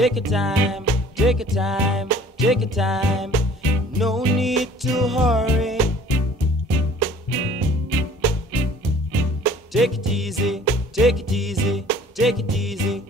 Take your time, take your time, take your time. No need to hurry. Take it easy, take it easy, take it easy.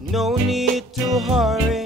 No need to hurry.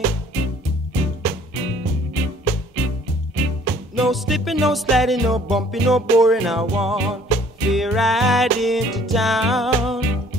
No slipping, no sliding, no bumping, no boring. I want to ride into town.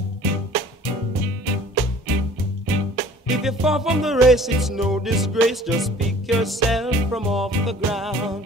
If you fall from the race, it's no disgrace. Just pick yourself from off the ground.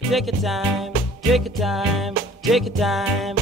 Take your time, take your time, take your time.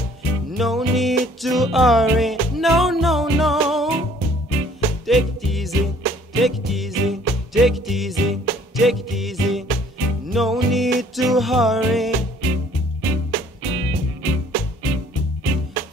No need to hurry. No, no, no. Take it easy, take it easy, take it easy, take it easy. No need to hurry.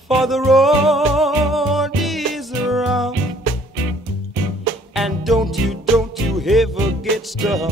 For the road is rough. And don't you, don't you ever get stuck.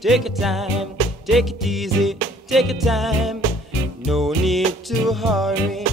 Take your time, take it easy, take your time. No need to hurry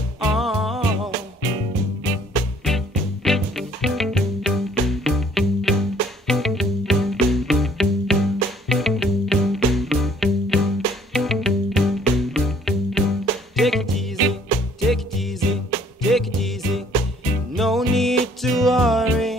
to hurry.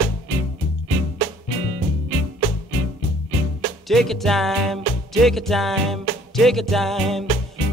Take your time, take your time, take your time.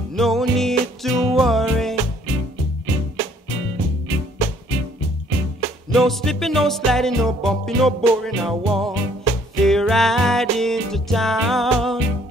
No need to worry. No slipping, no sliding, no bumping, no boring. I want to ride into town.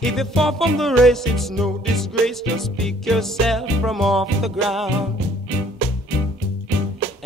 If you fall from the race, it's no disgrace. Just pick yourself from off the ground.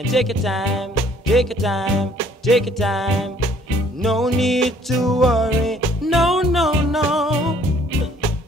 And take your time, take your time, take your time. No need to worry. No, no, no.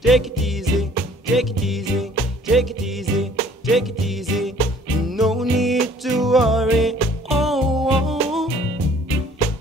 Take it easy, take it easy, take it easy, take it easy. No need to worry. Oh, oh.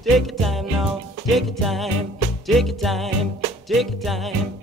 Take your time now, take your time, take your time, take your time.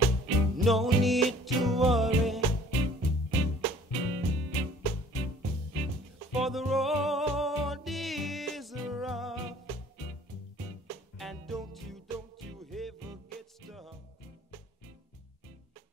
No need to worry.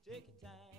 Take your time.